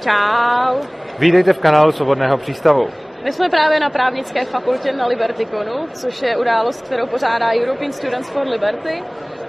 Čau. Vítejte v kanálu Svobodného přístavu. My jsme právě na právnické fakultě na Libertikonu, což je událost, kterou pořádá European Students for Liberty.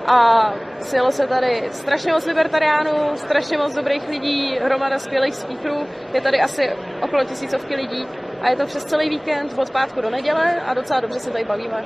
A sjelo se tady strašně moc libertariánů, strašně moc dobrých lidí, hromada skvělých speakerů. Je tady asi okolo tisícovky lidí a je to přes celý víkend od pátku do neděle a docela dobře se tady bavíme.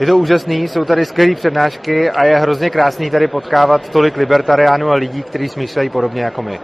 Je to úžasný, jsou tady skvělé přednášky a je hrozně krásný tady potkávat tolik libertariánů a lidí, kteří smýšlejí podobně jako my.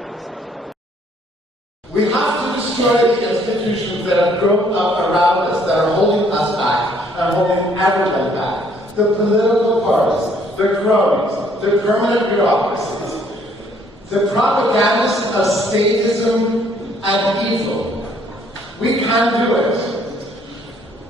The political parties, the cronies, the permanent bureaucracies, the propagandists of statism and evil. We can do it.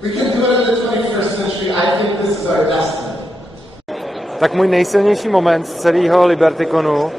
We can do it in the 21st century. I think this is our destiny. Tak můj nejsilnější moment z celého Libertikonu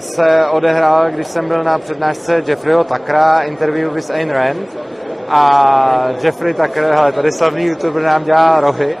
se odehrál, když jsem byl na přednášce Jeffreyho Tuckera, interview with Ayn Rand. A Jeffrey Tucker, hele, tady slavný youtuber nám dělá rohy.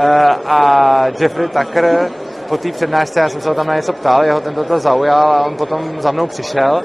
Eh, A Jeffrey Tucker po té přednášce, já jsem se ho tam na něco ptal, jeho tento to zaujal a on potom za mnou přišel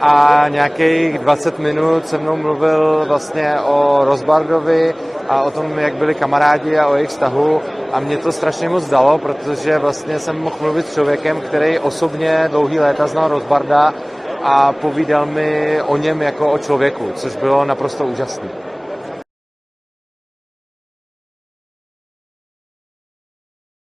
a nějakých 20 minut se mnou mluvil vlastně o Rozbardovi a o tom, jak byli kamarádi a o jejich vztahu a mě to strašně moc dalo, protože vlastně jsem mohl mluvit s člověkem, který osobně dlouhý léta znal Rozbarda a povídal mi o něm jako o člověku, což bylo naprosto úžasné.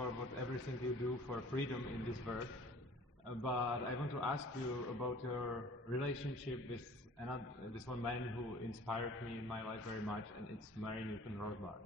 For what everything you do for freedom in this world. Uh, but I want to ask you about your relationship with another, this one man who inspired me in my life very much, and it's Mary Newton Rothbard.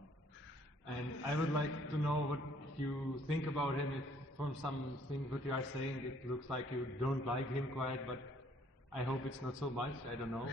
And I would like to know what you think about him. If from some things that you are saying, it looks like you don't like him quite, but I hope it's not so much. I don't know.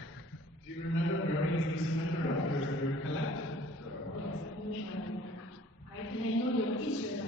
Do you remember Bernie as a member of your collect? I, I know your teacher,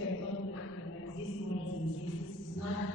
but I have to say I don't recognize this more than this. This is not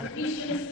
sufficient.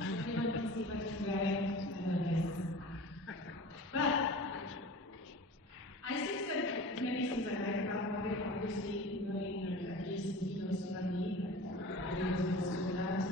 Everyone can see what I'm wearing. I know this. But I think that many things I like about Bobby, obviously knowing at least he knows somebody, I know this to that.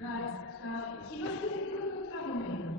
But uh, he was really good troublemaker.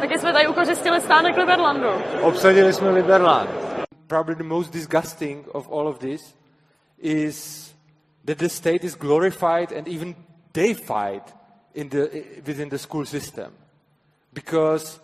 Taky jsme tady ukořistili stánek Liberlandu. Obsadili jsme Liberland. Probably the most disgusting of all of this is that the state is glorified and even deified in the, within the school system. Because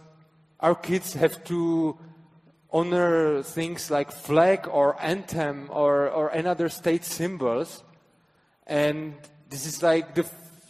our kids have to honor things like flag or anthem or, or another state symbols. And this is like the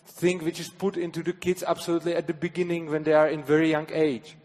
thing which is put into the kids absolutely at the beginning when they are in very young age.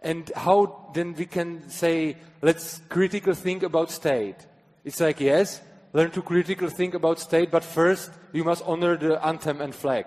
And how then we can say, let's critical think about state? It's like, yes, learn to critical think about state, but first you must honor the anthem and flag.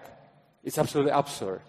It's absolutely absurd.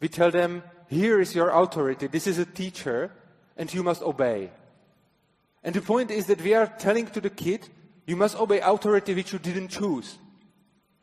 We tell them, here is your authority, this is a teacher, and you must obey. And the point is that we are telling to the kid, you must obey authority which you didn't choose.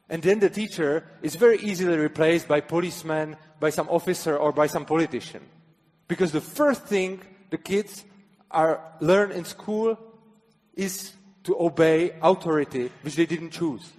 And then the teacher is very easily replaced by policeman, by some officer, or by some politician. Because the first thing the kids are learn in school is to obey authority which they didn't choose.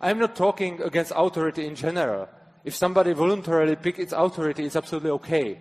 I'm not talking against authority in general. If somebody voluntarily picks its authority, it's absolutely okay.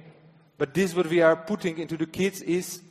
But this what we are putting into the kids is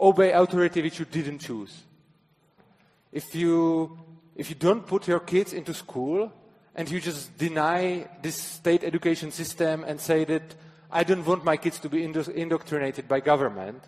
obey authority which you didn't choose. If you if you don't put your kids into school and you just deny this state education system and say that I don't want my kids to be indo- indoctrinated by government,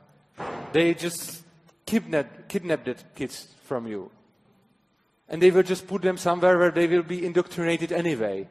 they just kidnap, kidnap the kids from you. And they will just put them somewhere where they will be indoctrinated anyway.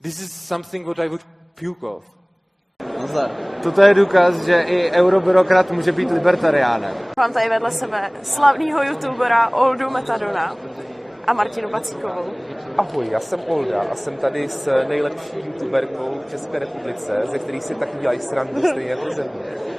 This is something what I would puke of. Toto je důkaz, že i eurobyrokrat může být libertariánem. Mám tady vedle sebe slavného youtubera Oldu Metadona a Martinu Pacíkovou. Ahoj, já jsem Olda a jsem tady s nejlepší youtuberkou v České republice, ze kterých si taky dělají srandu stejně jako ze mě.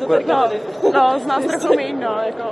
Je to tak No, tady. no, z nás trochu méně, no, jako,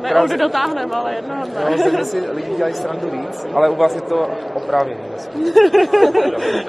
ne, Oldu dotáhneme, ale jednoho dne. No, si lidi dělají srandu víc, ale u vás je to oprávněný.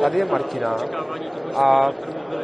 tady je Martina a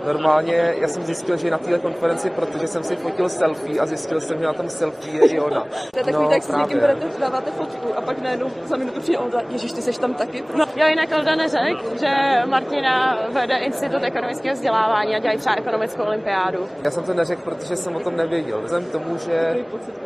normálně já jsem zjistil, že je na téhle konferenci, protože jsem si fotil selfie a zjistil jsem, že na tom selfie je i ona. To je takový, no, tak s někým berete, dáváte fotku a pak najednou za minutu přijde Olda, ježiš, ty seš tam taky? No, jo, jinak Olda neřekl, že Martina vede Institut ekonomického vzdělávání a dělají třeba ekonomickou olympiádu. Já jsem to neřekl, protože jsem o tom nevěděl. Vzhledem k tomu, že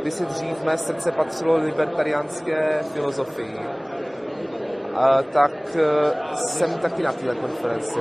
když si dřív mé srdce patřilo libertariánské filozofii, tak eh, jsem taky na téhle konferenci.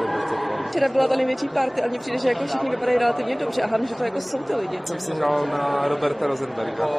Včera byla ta největší party a mně přijde, že jako všichni vypadají relativně dobře a hlavně, že to jako jsou ty lidi. jsem si hrál na Roberta Rosenberga.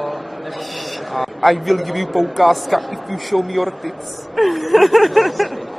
A I will give you poukázka if you show me your tits.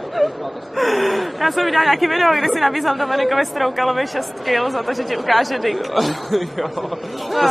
Já jsem viděla nějaký video, kde si nabízel Dominikovi Stroukalovi 6 kg za to, že ti ukáže dick. jo,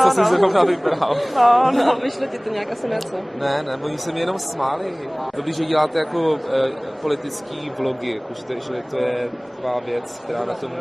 to jsem si zrovna vybral. No, no. No, vyšlo ti to nějak asi něco. Ne, ne, oni se mi jenom smáli. Dobrý, že děláte jako eh, politický vlogy, jako, že, to, že to je taková věc, která na tom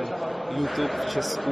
YouTube v Česku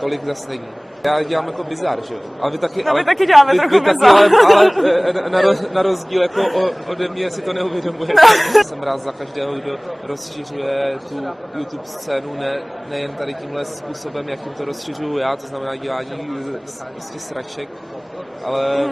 tolik zas není. Já dělám jako bizar, že jo? Ale vy taky, No, ale, my taky děláme vy, trochu vy taky, bizar. ale, ale eh, na, na, roz- na rozdíl jako ode mě si to neuvědomujete. Jsem rád za každého, kdo rozšiřuje tu YouTube scénu, ne, nejen tady tímhle způsobem, jakým to rozšiřuju já, to znamená dělání z- prostě sraček, ale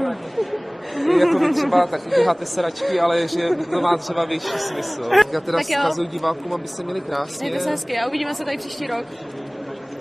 jako vy třeba taky děláte sračky, ale že to má třeba větší smysl. Já teda vzkazuju divákům, aby se měli krásně. Mějte se hezky a uvidíme se tady příští rok.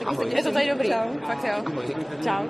Ahoj. Je to tady dobrý. Fakt jo. Čau.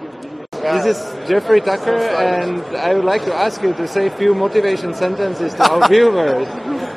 This is Jeffrey Tucker, and I would like to ask you to say a few motivation sentences to our viewers,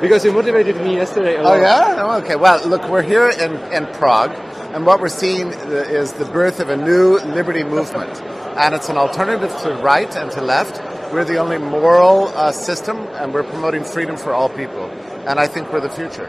because you motivated me yesterday a lot. Oh yeah? Oh, okay. Well, look, we're here in, in Prague, and what we're seeing is the birth of a new liberty movement, and it's an alternative to right and to left. We're the only moral uh, system, and we're promoting freedom for all people, and I think we're the future.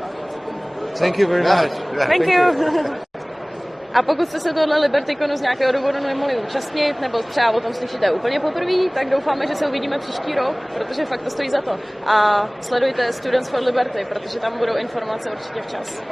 Thank you very Yeah, much. yeah. Thank you. A pokud jste se tohle Libertikonu z nějakého důvodu nemohli účastnit, nebo třeba o tom slyšíte úplně poprvé, tak doufáme, že se uvidíme příští rok, protože fakt to stojí za to. A sledujte Students for Liberty, protože tam budou informace určitě včas.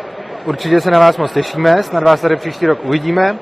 Určitě se na vás moc těšíme, snad vás tady příští rok uvidíme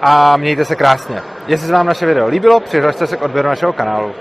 a mějte se krásně. Jestli se vám naše video líbilo, přihlašte se k odběru našeho kanálu.